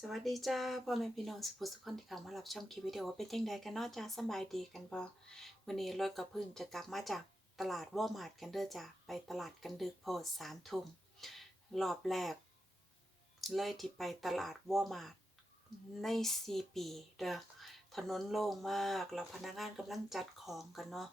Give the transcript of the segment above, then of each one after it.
สวัสดีจ้าพ่อแม่พี่น้องสุภุสุขคนที่เข้ามารับชมคลิปวิดีโอเป็นจังใดกันนาะจ้าสบายดีกันบ่วันนี้รถกระพึ่งจะกลับมาจากตลาดวอร์มาร์ทกันเด้อจ้าไปตลาดกันดึกโพดสามทุ่มรอบแรก เลยที่ไปตลาดวอร์มาร์ทในซีปีเด้อถนนโล่งมากแล้วพนักงานกำลังจัดของกันเนาะ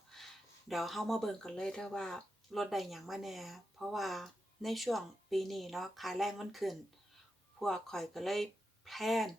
เดี๋ยวเฮามาเบิ่งกันเลยเด้อว่ารถได้หยังมาแน่เพราะว่าในช่วงปีนี้เนาะค่าแรงมันขึ้น พวกข่อยก็เลย แพน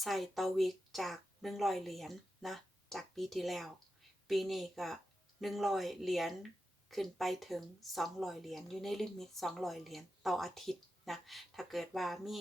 ใส่เตาวิกจาก100เหรียญนะจากปีที่แล้ว ปีนี้ก็100เหรียญขึ้นไปถึง200เหรียญอยู่ในลิมิต200เหรียญต่ออาทิตย์นะถ้าเกิดว่ามี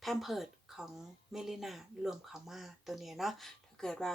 แพมเพิร์ดของเมลินารวมเข้ามาตัวเนี้ยเนาะถ้าเกิดว่า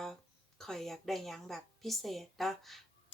ข่อยอยากได้ยังแบบพิเศษนะ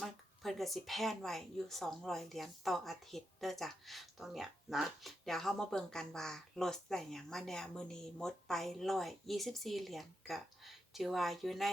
มัน เพิ่นก็สิแพนไว้อยู่200เหรียญต่ออาทิตย์เด้อจ้ะตรงเนี้ยนะเดี๋ยวเฮามาเบิ่งกันว่าลดได้หยังมาแน่มื้อนี้หมดไป124เหรียญก็ถือว่าอยู่ใน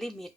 ลิมิต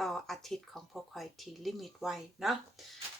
ต่ออาทิตย์ของพวกข่อยที่ลิมิตไว้เนาะ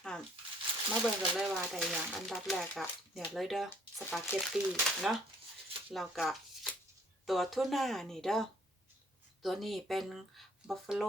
อ่ามาเบิ่งกันเลยว่าได้หยังอันดับแรกอะเดี๋ยวเลยเด้อสปาเกตตี้เนาะแล้วก็ตัวทูน่านี่เด้อตัวนี้เป็นบัฟฟาโล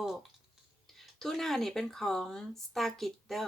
ทูน่านี่เป็นของ Star k i d เด้อ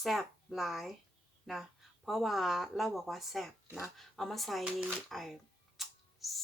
แซบหลายนะเพราะว่าเราบอกว่าแซบนะเอามาใส่ไอ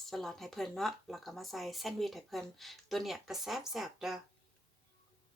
สลัดให้เพิ่นเนาะแล้วก็มาใส่แซนด์วิชให้เพิ่นตัวเนี้ยก็แซบแซบเด้อ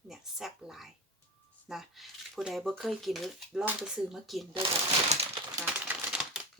เนี่ยแซบหลายนะผู้ใดบ่เคยกินลองไปซื้อมากินด้อจ้ะนะ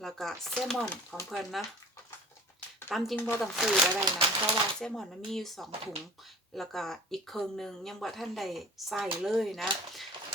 แล้วก็แซลมอนของเพิ่นนะ ตามจริงบ่ต้องซื้อก็ได้นะ เพราะว่าแซลมอนมันมีอยู่สองถุง แล้วก็อีกเครื่องหนึ่งยังบ่ทันได้ใส่เลยนะ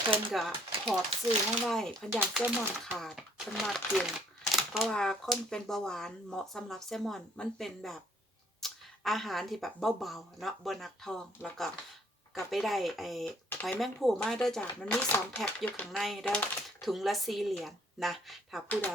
เพิ่นก็หอบซื้อมาไว้เพิ่นอยากแซลมอนขาดเพิ่นมักกินเพราะว่าคนเป็นเบาหวานเหมาะสำหรับแซลมอน มันเป็นแบบอาหารที่แบบเบาๆเนาะบนักทองแล้วก็ก็ไปได้ไอ้หอยแมงภู่มาเด้อจ้ะมันมีสองแพ็คอยู่ข้างในเด้อถุงละ4เหรียญนะถ้าผู้ใด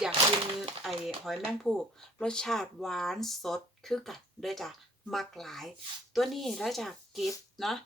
อยากกินไอ้หอยแมงภู่รสชาติหวานสดคือกันเด้อจ้ะมักหลาย ตัวนี้แล้วจากกิฟต์เนาะ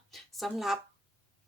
สำหรับ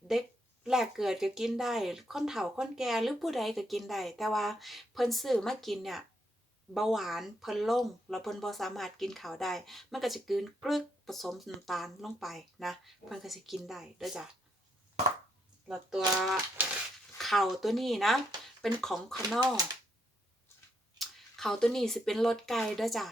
เด็กแรกเกิดก็กินได้คนเฒ่าคนแก่หรือผู้ใดก็กินได้แต่ว่าเพิ่นซื้อมากินเนี่ยเบาหวานเพิ่นลงแล้วเพิ่นบ่สามารถกินข้าวได้ มันก็จะกลืนกรึกผสมน้ำตาลลงไปนะเพิ่นก็สิกินได้เด้อจ้ะแล้วตัวข้าวตัวนี้นะ เป็นของคอนอ ขาตัวนี้สิเป็นรสไก่ด้อจ้ะ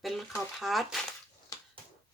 เป็นรสข้าวพัด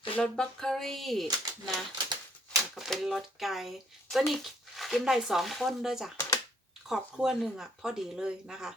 เป็นรสบัคเคอรี่นะแล้วก็เป็นรสไก่ตัวนี้กินได้สองคนด้อจ้ะครอบครัวหนึ่งอะพอดีเลยนะคะ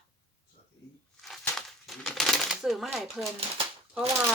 สื่อมาให้เพิ่นเพราะว่า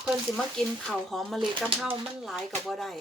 เพิ่นสิมากินข้าวหอมมะลิกับเฮามันหลายกับบ่ได้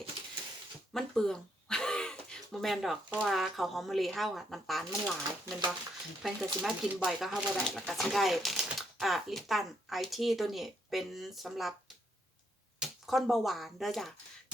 มันเปลือง บ่แม่นดอกเพราะว่าข้าวหอมมะลิเฮาอะน้ำตาลมันหลายแม่นบ่เพิ่นก็สิมากินบ่อยก็เฮาบ่ได้แล้วก็สิได้อ่าลิปตันไอที่ตัวนี้เป็นสำหรับคนเบาหวานเด้อจ้ะ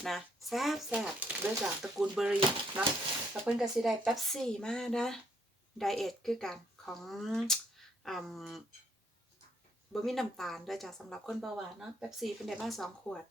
นะแซ่บแซ่บเด้อจ้ะตระกูลเบอร์รี่เนาะแล้วเพิ่นก็สิได้เป๊ปซี่มานะไดเอทคือกันของอ่าบ่มีน้ำตาลเด้อจ้ะสำหรับคนเบาหวานเนาะเป๊ปซี่เพิ่นได้มาสองขวด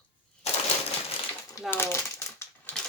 เรา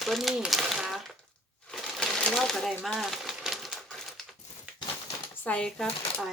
ตัวนี้นะคะ เราก็ได้มาก ใส่กับไอ้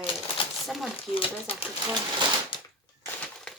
แซลมอนกิวด้อจ้ะทุกคน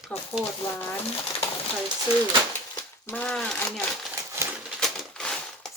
ข้าวโพดหวานใส่ซื้อมาอันเนี้ย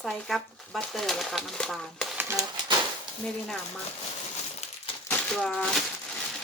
ใส่กับบัตเตอร์แล้วก็น้ำตาลนะไม่ได้น้ำมาก ตัว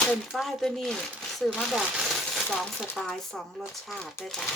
เป็นฝ้ายตัวนี้ซื้อมาแบบสองสไตล์สองรสชาติได้จ้ะ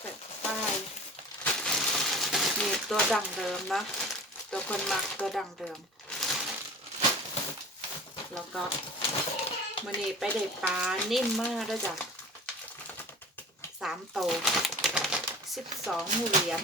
เป็นฝ้ายมี ตัวดังเดิมนะ ตัวคนมักตัวดังเดิม แล้วก็มันนี้ไปได้ปลานิ่มมากด้วยจ้ะสามโตสิบสองเหรียญ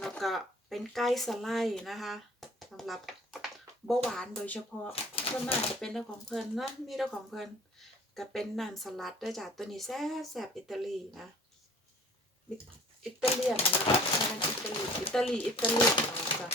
แล้วก็เป็นไก่สไลด์นะคะสำหรับเบาหวานโดยเฉพาะส่วนมากจะเป็นเรื่องของเพลินนะมีเรื่องของเพลินก็เป็นน้ำสลัดด้วยจ้ะตัวนี้แซ่บแซ่บอิตาลีนะ อิตาเลียนนะคะมันอิตาลีอิตาลีอิตาเลียนจ้ะ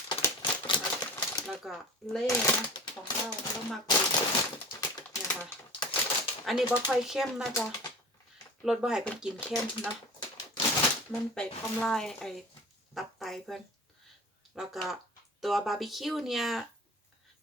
แล้วก็เล่นะของเราเรามากินเนี่ยค่ะอันนี้บ่ค่อยเข้มนะจ๊ะรสบ่ให้เพิ่นกินเข้มเนาะมันไปทำลายไอ้ตับไตเพิ่อนแล้วก็ตัวบาร์บีคิวเนี่ย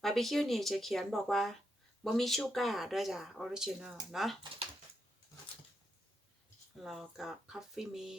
บาร์บีคิวนี่จะเขียนบอกว่าบ่มีชูการ์ด้วยจ้ะออริจินอลเนาะ แล้วก็คอฟฟี่มี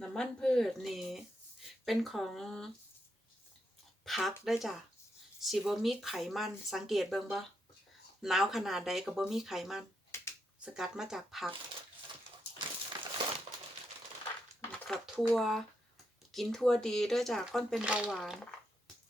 น้ำมันพืชนี่ เป็นของพักได้จ้ะสิบ่มีไขมัน สังเกตเบิ่งบ่หนาวขนาดใดก็บ่มีไขมัน สกัดมาจากผักกับทั่ว กินทั่วดีด้วยจ้ะคนเป็นเบาหวาน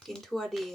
กินทั่วดี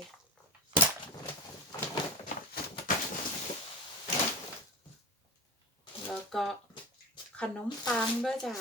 แล้ว ก็ขนมปังด้วยจ้ะ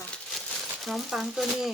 ขนมปังตัวนี้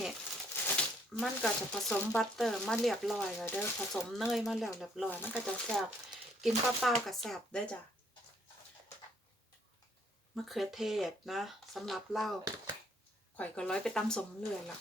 มันก็จะผสมบัตเตอร์มาเรียบร้อยแล้วเด้อผสมเนยมาแล้วเรียบร้อยมันก็จะแซ่บกินเปล่าๆกับแซ่บด้อจ้ะมะเขือเทศนะสำหรับเหล้าข่อยก็ร้อยไปตำสมเรื่อยละ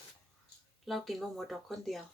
เรากินบ่หมดดอกคนเดียว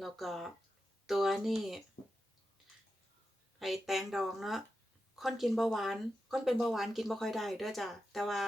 แล้วก็ตัวนี่ไอแตงดองเนาะ คนกินเบาหวาน คนเป็นเบาหวานกินบ่ค่อยได้เด้อจ้ะแต่ว่า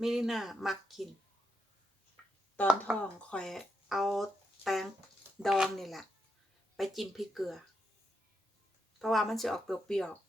มิลิน่ามักกิน ตอนท้องข่อยเอาแตงดองนี่แหละ ไปจิ้มพริกเกลือ เพราะว่ามันจะออกเปรี้ยวๆ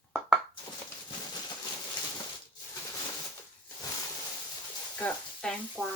ก็แตงกวา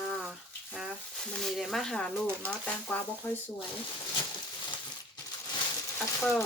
นะมันนี่ได้มาหาลูกเนาะแตงกวาบ่ค่อยสวยแอปเปิล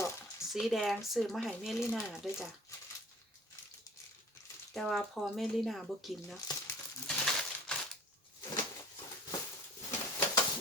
สีแดงซื้อมาให้เมลิน่าด้วยจ้ะ แต่ว่าพอเมลินาบ่กินเนาะ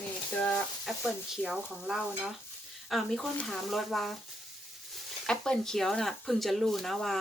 นี่ตัวแอปเปิลเขียวของเราเนาะอ่ามีคนถามรถว่าแอปเปิลเขียวน่ะเพิ่งจะรู้นะว่า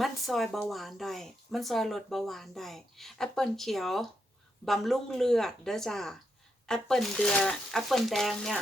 มันซอยเบาหวานได้ มันซอยลดเบาหวานได้แอปเปิลเขียวบำรุงเลือดเด้อจ้าแอปเปิลเดือแอปเปิลแดงเนี่ย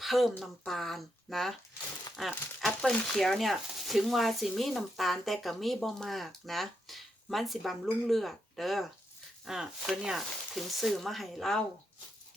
เพิ่มน้ำตาลนะอะแอปเปิลเขียวเนี่ย ถึงว่าสิมีน้ำตาลแต่ก็มีบ่มากนะ มันสิบำรุงเลือดเด้ออะตัวเนี่ยถึงซื้อมาให้เรา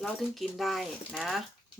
เราถึงกินได้นะ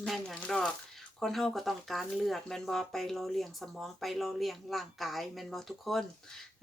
แม่นหยังดอกคนเฮาก็ต้องการเลือดแม่นบ่ไปรอเลี้ยงสมองไปรอเลี้ยงร่างกายแม่นบ่ทุกคน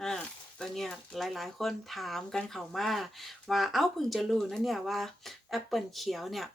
อ่าตัวเนี้ยหลายๆ คนถามกันเข้ามาว่าเอ้าเพิ่งจะรู้นะเนี่ยว่าแอปเปิลเขียวเนี่ย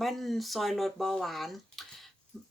มันซอยลดเบาหวาน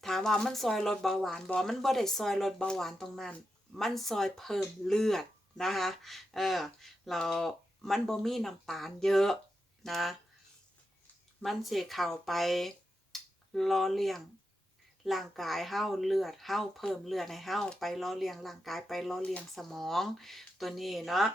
ถามว่ามันซอยลดเบาหวานบ่มันบ่ได้ซอยลดเบาหวานตรงนั้น มันซอยเพิ่มเลือดนะคะ เออ เรามันบ่มีน้ำตาลเยอะนะ มันเสิเข้าไปรอเลี้ยงร่างกายเฮาเลือดเฮาเพิ่มเลือดให้าไปรอเลี้ยงร่างกายไปรอเลี้ยงสมอง ตัวนี้เนาะ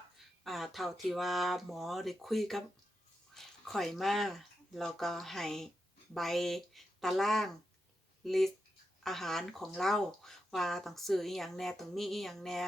อ่าเท่าที่ว่าหมอได้คุยกับข่อยมาแล้วก็ให้ใบตาราง ลิสต์อาหารของเรา ว่าต้องซื้ออีหยังแน่ต้องมีอีหยังแน่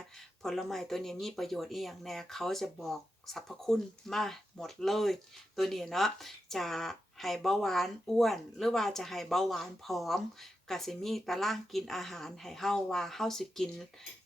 ผลไม้ตัวนี้มีประโยชน์อีหยังแน่เขาจะบอกสรรพคุณมาหมดเลย ตัวนี้เนาะจะให้เบาหวานอ้วน หรือว่าจะให้เบาหวานผอมก็สิมีตารางกินอาหารให้เฮาว่าเฮาสิกิน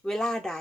เวลาใด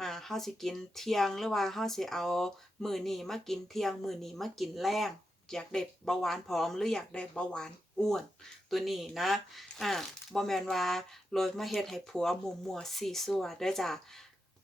อ่าเฮาสิกินเที่ยงหรือว่าเฮาสิเอามื้อนี้มากินเที่ยงมื้อนี้มากินแลงอยากได้เบาหวานผอมหรืออยากได้เบาหวาน อ้วนตัวนี้นะอ่าบ่แมนว่าโลดมาเฮ็ดให้ผัวมัวๆซีซัวเด้จ้ะ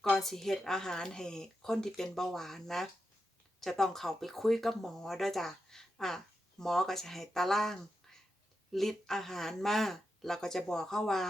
ก่อนสิเฮ็ดอาหารให้คนที่เป็นเบาหวานนะ จะต้องเข้าไปคุยกับหมอด้อจ้ะอะหมอก็จะให้ตารางลิตรอาหารมาแล้วก็จะบอกเขาว่า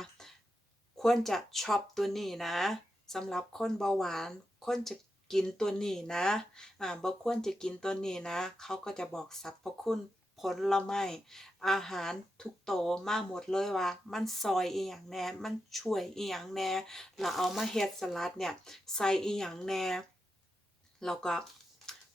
ควรจะช็อปตัวนี้นะสำหรับคนเบาหวานควรจะกินตัวนี้นะ อ่าบ่ควรจะกินตัวนี้นะ เขาก็จะบอกสรรพคุณ ลไม้อาหารทุกโตมาหมดเลยว่า มันซอยอีหยังแน่ มันช่วยอีหยังแน่แล้วเอามาเฮ็ดสลัดเนี่ยใส่อีหยังแน่แล้วก็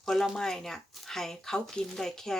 ผลไม้เนี่ยให้เขากินได้แค่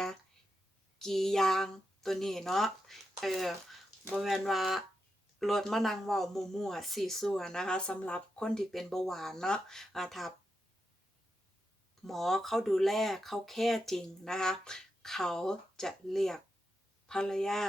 กี่อย่างตัวนี้เนาะเออบ่แม่นว่าลดมานั่งเว้ามั่วๆสีสัวนะคะสำหรับคนที่เป็นเบาหวานเนาะอ่าถ้าหมอเขาดูแลเขาแค่จริงนะคะ เขาจะเรียกภรรยา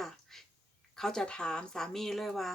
เขาจะถามสามีเลยว่า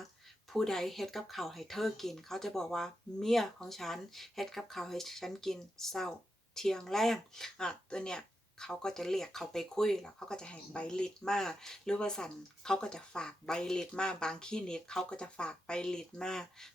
ผู้ใดเฮ็ดกับเขาให้เธอกิน เขาจะบอกว่าเมียของฉันเฮ็ดกับเขาให้ฉันกินเช้าเทียงแรงอะตัวเนี้ยเขาก็จะเรียกเขาไปคุยแล้วเขาก็จะให้ใบลิตมาหรือว่าสันเขาก็จะฝากใบลิตมาบางคลินิกเขาก็จะฝากใบลิตมา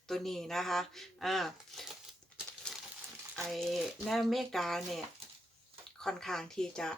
ตัวนี้นะคะอ่าไอในอเมริกาเนี่ยค่อนข้างที่จะ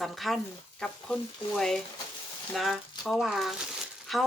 สำคัญกับคนป่วยนะ เพราะว่าเฮา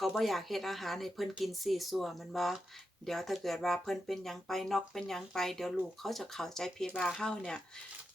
ก็บ่อยากเฮ็ดอาหารให้เพิ่นกินสี่สัวแมันบ่เดี๋ยวถ้าเกิดว่าเพิ่นเป็นยังไปนอกเป็นยังไป เดี๋ยวลูกเขาจะเข้าใจผิดว่าเฮาเนี่ย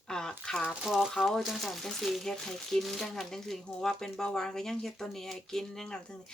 อ่าขาพอเขาจังซั่นจังซี่เฮ็ดให้กินจังซั่นจังซี่ฮู้ว่าเป็นเบาหวานก็ยังเฮ็ดตัวนี้ให้กินจังนั้นจังนี้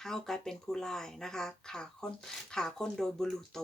เฮากลายเป็นผู้ร้ายนะคะขาคนขาคนโดยบ่รู้โต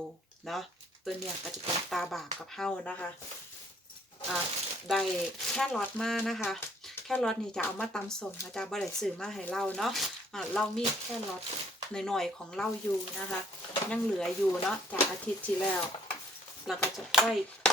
เนาะตัวเนี้ยก็จะเป็นตาบาปกับเฮานะคะ ได้แค่รอทมานะคะ แค่รอทนี่จะเอามาตำสมนะจ๊ะบ่ได้ซื้อมาให้เราเนาะอะเรามีแค่รอทหน่อยๆของเราอยู่นะคะ ยังเหลืออยู่เนาะจากอาทิตย์ที่แล้วแล้วก็จะได้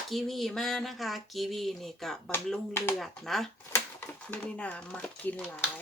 กีวีมานะคะ กีวีนี่ก็บำรุงเลือดนะเมลินามักกินหลาย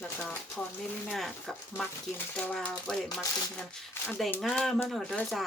แล้วก็พรเมลินากับมักกินแต่ว่าบ่ได้มักกินกันอันใดง่ามาเถอะเด้อจ้ะ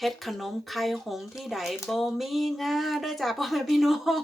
เฮ็ดขนมไข่หงที่ใดบ่มีง่าด้อจ้าพ่อแม่พี่น้อง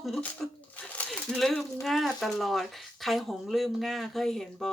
ลืมง่าตลอดไข่หงลืมง่าเคยเห็นบ่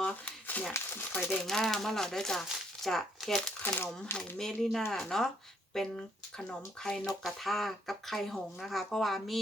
เนี่ยข่อยได้ง่ามาแล้วเด้จ้าจะเฮ็ดขนมให้เมลิน่าเนาะเป็นขนมไข่นกกระทากับไข่หงนะคะ เพราะว่ามี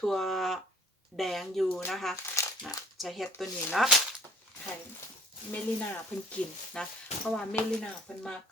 ถั่วแดงอยู่นะคะนะจะเฮ็ดตัวนี้เนาะให้เมลิน่าเพิ่นกินนะเพราะว่าเมลิน่าเพิ่นมัก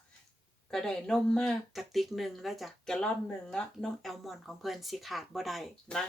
ก็ได้นมมากกระติกหนึ่งแล้วจ้ะแกลลอนหนึ่งเนาะนมแอลมอนของเพิ่นสิขาดบ่ได้นะ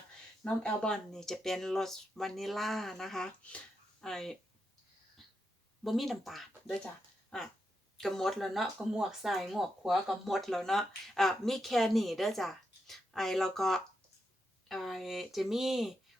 นมแอลมอนนี่จะเป็นรสวานิลลานะคะไอ้บ่มีน้ำตาลด้อจ้ะอะก็หมดแล้วเนาะก็งวกใส่งวกขวาก็หมดแล้วเนาะอะมีแค่นี้เด้อจ้ะไอ้แล้วก็ไอ้จะมี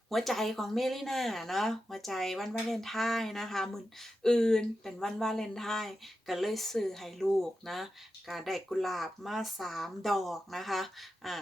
หัวใจของเมลิน่าเนาะหัวใจวันวาเลนไทน์นะคะมืออื่นเป็นวันวาเลนไทน์ก็เลยซื้อให้ลูกนะก็ได้กุหลาบมาสามดอกนะคะอะ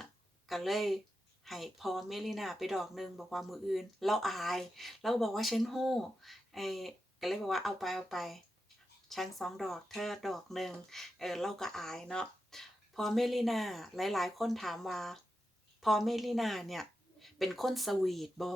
ก็เลยให้พอเมลินาไปดอกหนึ่งบอกว่ามืออื่น เราอาย เราบอกว่าฉันโหไอ้ก็เลยบอกว่าเอาไปเอาไปฉันสองดอกเธอดอกหนึ่งเออเราก็อายเนาะพอเมลินาหลายๆ คนถามว่า พอเมลินาเนี่ย เป็นคนสวีทบอ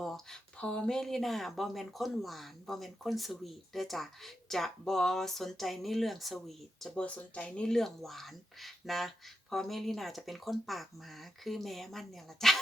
พอเมลินาบอแมนคนหวานบอแมนคนสวีทเด้อจ้ะจะบอสนใจในเรื่องสวีทจะบอสนใจในเรื่องหวานนะพอเมลินาจะเป็นคนปากหมาคือแม่มันเนี่ยละจ้ะ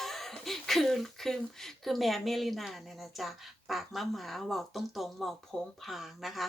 คือคือคือแม่เมลินาเนี่ยนะจ๊ะปากหมาหมาเว้าตรงๆเว้าโผงผางนะคะ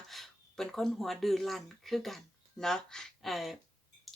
เป็นคนหัวดื้อรั้นคือกันเนาะเอ่อ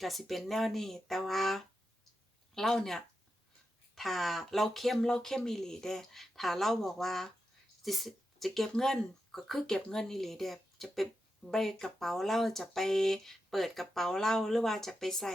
ก็สิเป็นแนวนี้แต่ว่าเล่าเนี่ย ถ้าเราเข้มเราเข้มอีหลีเด้ถ้าเราบอกว่าจะจะเก็บเงินก็คือเก็บเงินอีหลีเด้จะไปใบกระเป๋าเราจะไปเปิดกระเป๋าเราหรือว่าจะไปใส่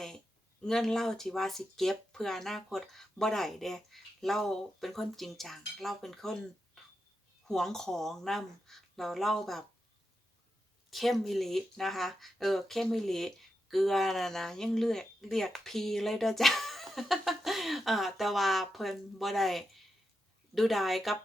เงินเราที่ว่าสิเก็บเพื่ออนาคตบ่ได้เด้เราเป็นคนจริงจังเราเป็นคนหวงของนำแล้วเราแบบเข้มอีหลีนะคะ เออเข้มอีหลีเกลือนะนะยังเรียกเรียกพีเลยด้อจ้ะ อ่าแต่ว่าเพิ่นบ่ได้ดูดายกับ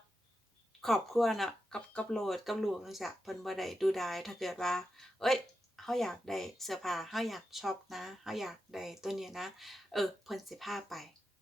ครอบครัวนะกับกับโลดกับลูกจังซี้เพิ่นบ่ได้ดูดายถ้าเกิดว่า เอ้ยเฮาอยากได้เสื้อผ้าเฮาอยากช็อปนะเฮาอยากได้ตัวเนี้ยนะ เออเพิ่นสิพาไป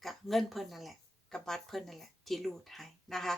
กับเงินเพิ่นนั่นแหละกับบัตรเพิ่นนั่นแหละที่รูดให้นะคะ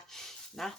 นะ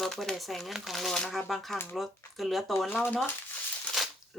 รถบ่ได้ใส่เงินของโลนะคะ บางครั้งรถก็เหลือโตนเราเนาะ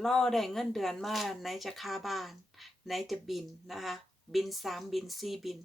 เราได้เงินเดือนมาไหนจะค่าบ้าน ไหนจะบินนะคะ บินสามบินสี่บิน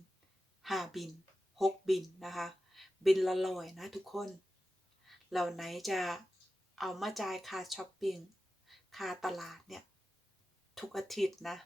ห้าบินหกบินนะคะ บินละร้อยนะทุกคนแล้วไหนจะเอามาจ่ายค่าช้อปปิ้งค่าตลาดเนี่ย ทุกอาทิตย์นะ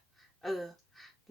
เออ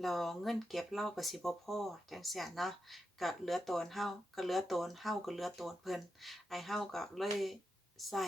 แล้วเงินเก็บเราก็สิบ่พอจังซี่เนะก็เหลือตนเฮาก็เหลือตนเฮาก็เหลือตนเพิ่นไอเฮาก็เลยใส่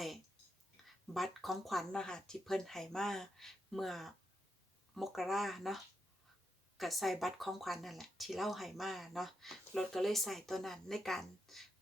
บัตรของขวัญนะคะที่เพิ่นให้มาเมื่อมกราเนาะ ก็ใส่บัตรของขวัญนั่นแหละ ที่เล่าให้มาเนาะรถก็เลยใส่ตัวนั้นในการ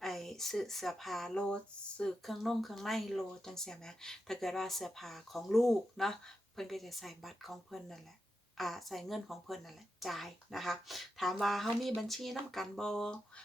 ไอซื้อเสื้อผ้าโลดซื้อเครื่องนุ่งเครื่องในโลดจังเสียไหมถ้าเกิดว่าเสื้อผ้าของลูกเนาะเพิ่นก็จะใส่บัตรของเพิ่นนั่นแหละอ่าใส่เงินของเพิ่นนั่นแหละจ่ายนะคะ ถามว่าเฮามีบัญชีนํกันบ่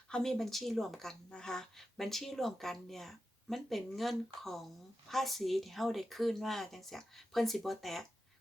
เฮามีบัญชีรวมกันนะคะ บัญชีรวมกันเนี่ยมันเป็นเงินของภาษีที่เฮาได้คืนมาจังเสียเพิ่นสิบ่แตะ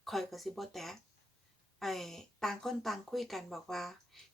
ข่อยก็สิบ่แตะ ไอ้ต่างคนต่างคุยกันบอกว่า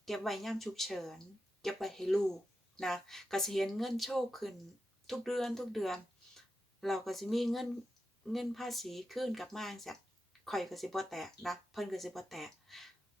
เก็บไว้ย่ามฉุกเฉิน เก็บไว้ให้ลูกนะก็สิเห็นเงินโชคขึ้นทุกเดือนทุกเดือน เราก็สิมีเงินเงินภาษีขึ้นกลับมาจังซี่ข่อยก็สิบ่แตะนะเพิ่นก็สิบ่แตะ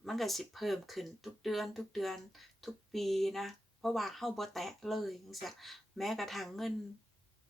มันก็สิเพิ่มขึ้นทุกเดือนทุกเดือนทุกปีนะ เพราะว่าเฮาบ่แตะเลยจังซี่แม้กระทั่งเงิน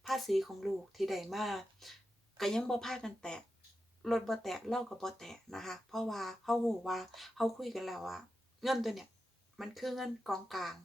ภาษีของลูกที่ได้มาก็ยังบ่พากันแตะ รถบ่แตะเล่าก็บ่แตะนะคะ เพราะว่าเฮาฮู้ว่าเฮาคุยกันแล้วว่าเงินตัวเนี้ยมันคือเงินกองกลาง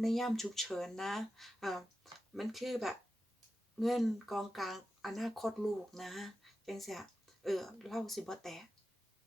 ในยามฉุกเฉินนะเอ่อมันคือแบบเงินกองกลางอนาคตลูกนะจังซี่อะเออเราสิบ่แตะ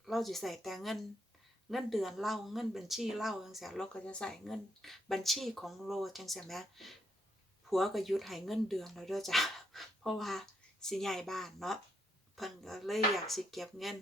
เราสิใส่แต่เงิน เงินเดือนเราเงินบัญชีเราจังซี่เราก็จะใส่เงินบัญชีของโลจังซี่แหมผัวก็ยุดให้เงินเดือนแล้วด้อจ้ะเพราะว่าสิย้ายบ้านเนาะ เพิ่นก็เลยอยากสิเก็บเงิน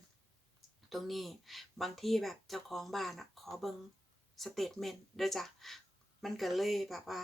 ตรงนี้บางที่แบบเจ้าของบ้านอะขอเบิงสเตทเมนต์เด้อจ้ะมันก็เลยแบบว่า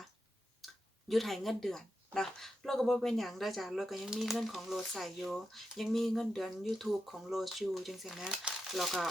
หยุดให้เงินเดือนนะเราก็บ่เป็นหยังเด้อจ้ะเราก็ยังมีเงินของโลดใส่อยู่ยังมีเงินเดือน YouTube ของโลดอยู่จังซี่นะแล้วก็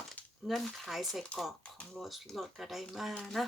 เงินขายใส่กรอกของโลดโลดก็ได้มานะ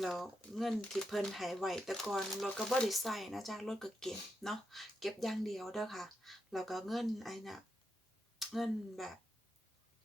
แล้วเงินที่เพิ่นให้ไหวแต่ก่อนราก็บ่ได้ใส่นะจ๊ะโลดก็เก็บเนาะเก็บอย่างเดียวเด้อค่ะแล้วก็เงินไอ้น่ะ เงินแบบ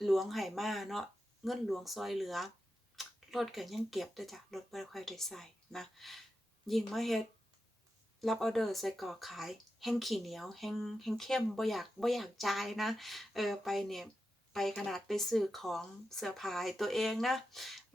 หลวงให้มาเนาะเงินหลวงซอยเหลือรถก็ยังเก็บด้จ้ะรถบ่ค่อยได้ใส่นะยิ่งมาเฮ็ดรับออเดอร์ใส่กรอขาย แห้งขี้เหนียว แห้งแห้งเข้มบ่อยากบ่อยากจ่ายนะ เออไปเนี่ยไปขนาดไปซื้อของเสื้อผ้าตัวเองนะ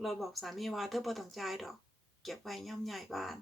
เราบอกสามีว่าเธอบ่ต้องจ่ายดอก เก็บไว้ย่ำใหญ่บ้าน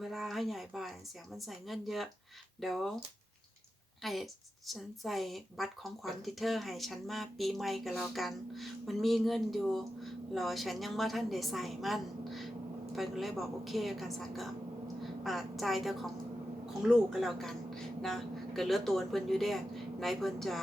เวลาให้ใหญ่บ้านเสียมันใส่เงินเยอะ เดี๋ยว ให้ฉันใส่บัตรของขวัญที่เธอให้ฉันมาปีใหม่ก็แล้วกัน มันมีเงินอยู่รอฉันยังว่าท่านได้ใส่มันเพิ่นก็เลยบอกโอเคกันสันก็อ่าจ่ายแต่ของของลูกก็แล้วกันนะก็เหลือตัวเพิ่นอยู่เด้ไหนเพิ่นจะ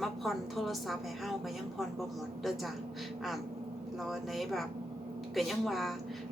มาผ่อนโทรศัพท์ให้เฮาก็ยังผ่อนบ่หมดเด้อจ้ะอ่ารอในแบบก็ยังว่า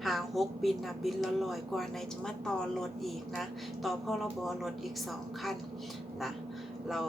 หาหกบินนะบินละร้อยกว่าในจะมาต่อรถอีกนะ ต่อพ่อรบรถอีกสองคันนะ เรา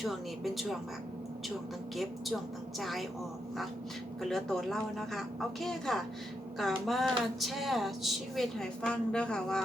ช่วงนี้เป็นช่วงแบบช่วงต้องเก็บช่วงต้องจ่ายออกนะก็เหลือตัวเล่านะคะโอเคค่ะกามาแช่ชีวิตให้ฟังเด้อค่ะว่า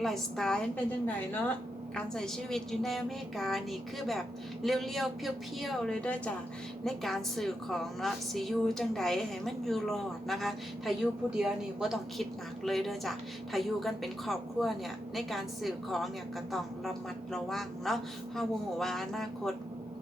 ไลฟ์สไตล์มันเป็นยังไงเนาะ การใช้ชีวิตอยู่ในอเมริกานี่คือแบบเลี้ยวๆเพียวๆเลยเด้อจ้ะในการสื่อของเนาะสิอยู่จังใดให้มันอยู่รอดนะคะถ้าอยู่ผู้เดียวนี่บ่ต้องคิดหนักเลยเด้อจ้ะถ้าอยู่กันเป็นครอบครัวเนี่ยในการสื่อของเนี่ยก็ต้องระมัดระวังเนาะเพราะว่าหัวว่าอนาคต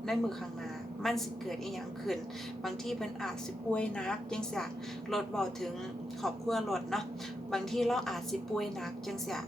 ในมือข้างหน้ามันสิเกิดอีหยังขึ้น บางที่เพิ่นอาจสิป่วยหนักจังซี่รถเว้าถึงครอบครัวรถเนาะบางที่เราอาจสิป่วยหนักจังซี่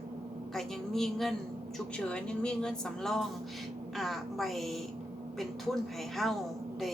ก็ยังมีเงิน ฉุกเฉินยังมีเงินสำรองอ่าไว้เป็นทุนให้เฮาได้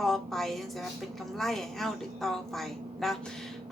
ต่อไปจังซี่เป็นกำไรให้เฮาได้ต่อไปนะ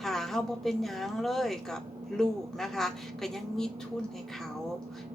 ถ้าเฮาบ่เป็นหยังเลยกับลูกนะคะ ก็ยังมีทุนให้เขา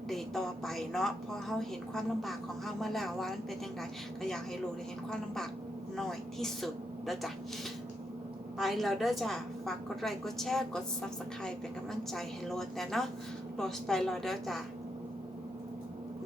ได้ต่อไปเนาะเพราะเฮาเห็นความลำบากของเฮามาแล้วว่ามันเป็นจังไดก็อยากให้ลูกได้เห็นความลำบากหน้อยที่สุดเด้อจ้ะไปแล้วเด้อจ้ะฝากกดไลค์กดแชร์กด Subscribe เป็นกำลังใจให้โลดแน่เนาะโลดไปแล้วเด้อจ้ะ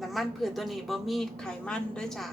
น้ำมันพืชตัวนี้บ่มีไขมันด้วยจ้ะ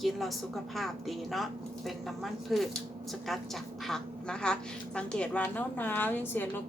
กินเราสุขภาพดีเนาะเป็นน้ำมันพืชสกัดจากผักนะคะ สังเกตว่าหนาวๆยังเสียลบ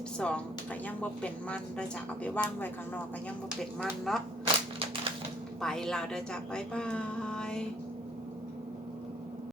12ก็ยังบ่เป็นมันด้วยจ้ะเอาไปว่างไว้ข้างนอกก็ยังบ่เป็นมันเนาะไปแล้วด้วยจ้ะบ๊ายบาย